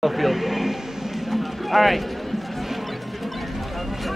field. All right.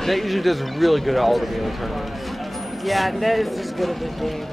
Nate usually does really good at all the melee tournaments. Yeah, Net is just good at this game.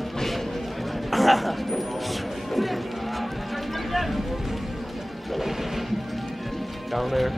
Down there.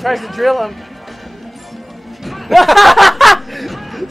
Tries to drill him.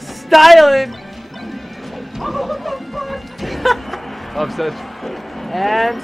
Styling. Upset. And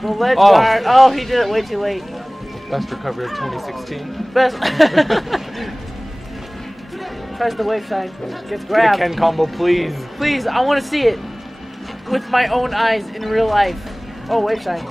the ledge Oh. guard. Oh, he did it way too late. Best recovery of 2016. Best. Tries the wave shine. Gets Get grabbed. Ken combo, please. Please, I want to see it with my own eyes in real life. Oh, wave shine.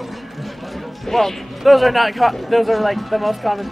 Well, those are not. Those are like the most common.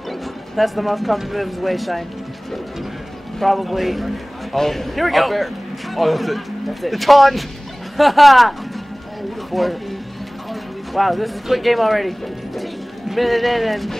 That's the most common move is wave shine. Probably. Oh, Here we go. Oh, that's it. That's The it. taunt. Four. Wow, this is a quick game already. Minute in and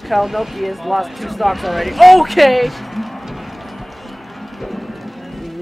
Kalnoky has lost two stocks already. Okay.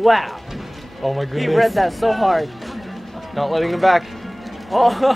Wow, Oh my goodness. he read that so hard. Not letting him back. Oh,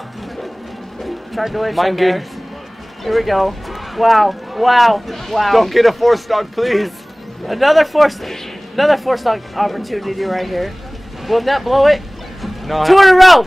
tried to wave Mind games. Here we go. Wow, wow, wow. Don't get a four stock, please. Another force, another four stock opportunity right here. Will net blow it? No. Two in a row.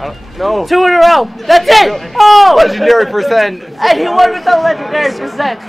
I don't, no. Two in a row. That's it. Oh! Legendary percent. And he won with the legendary percent.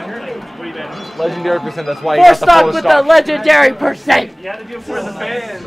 Legendary percent. That's why he Four got the stock with the stock. legendary percent. You had to do it for the fans.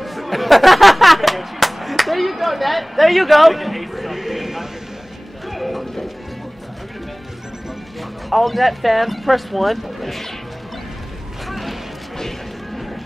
There you go, Net. There you go. All net fans, press one.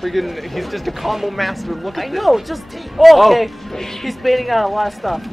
Freaking, he's just a combo master. Look at I this. know, just. Oh, oh. okay. He's baiting out a lot of stuff.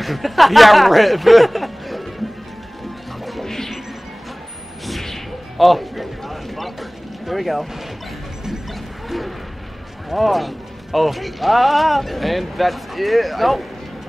yeah, rip. oh, Here we go. Oh. oh, Ah. and that's it. I- Nope.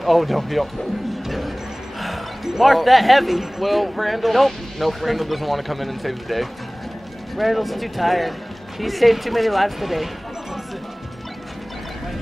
Oh no, yo. Mark Oh. that heavy. Well, Randall. Nope. Nope. Randall doesn't want to come in and save the day. Randall's too tired. He saved too many lives today.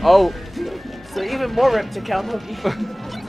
Oh, So even more rip to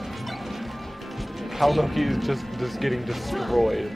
Kalnoky. Kalnoky is just just getting destroyed.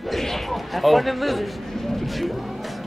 Have Oh. fun in losers.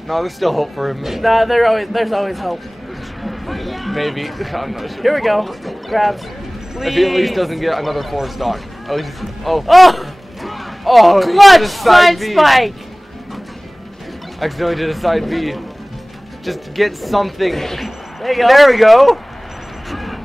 No, there's still hope for him. Nah, there always there's always hope. Maybe. I'm not sure. Here we go. Grabs. Please. If he at least doesn't get another four stock. Oh, he's. Oh. Oh! Oh, Clutch side side B. spike! Accidentally did a side B. Just get something. There you go. There we go.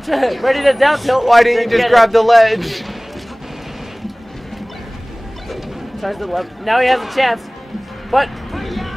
Ready to down tilt. Why didn't you just grab the ledge? Tries to left. Now he has a chance. But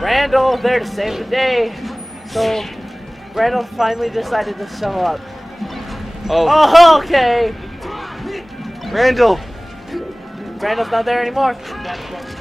Randall there to save the day. So Randall finally decided to show up. Oh, Oh, okay. Randall. Randall's not there anymore.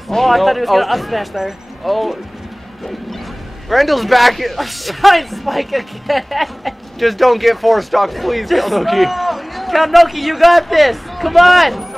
Oh, I No, thought he was oh. gonna up smash there. Oh. Randall's back. Shine spike again. Just don't get four stock, please, Just- Kalnoky. Kalnoky, you got this. Come on.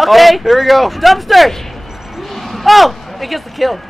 Oh, Okay. here we go. Dumpster! Oh! It gets the kill.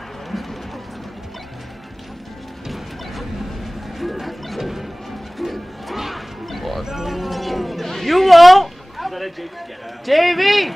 You won't! JV!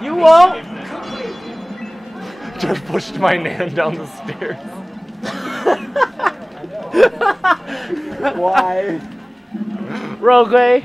You won't! Just pushed my nan down the stairs. Why? Rogue,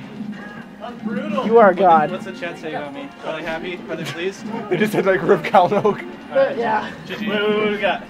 Brutal. you are God. What's the chat say about me? Are they happy? Are they pleased? They just said like rip Kalnoky. Yeah. Wait, wait, wait, what do we got?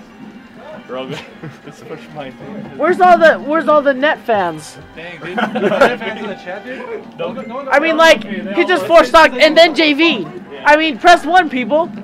Rogue. This push my Where's all the Where's all the net fans? Dang, dude. Are there fans in the chat, dude? No, no, no, I mean, like, he just four stocked and then JV. I mean, press one, people.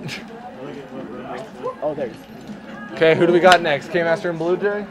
Oh, there's. Okay, who do we got next? K Master and Blue Jay?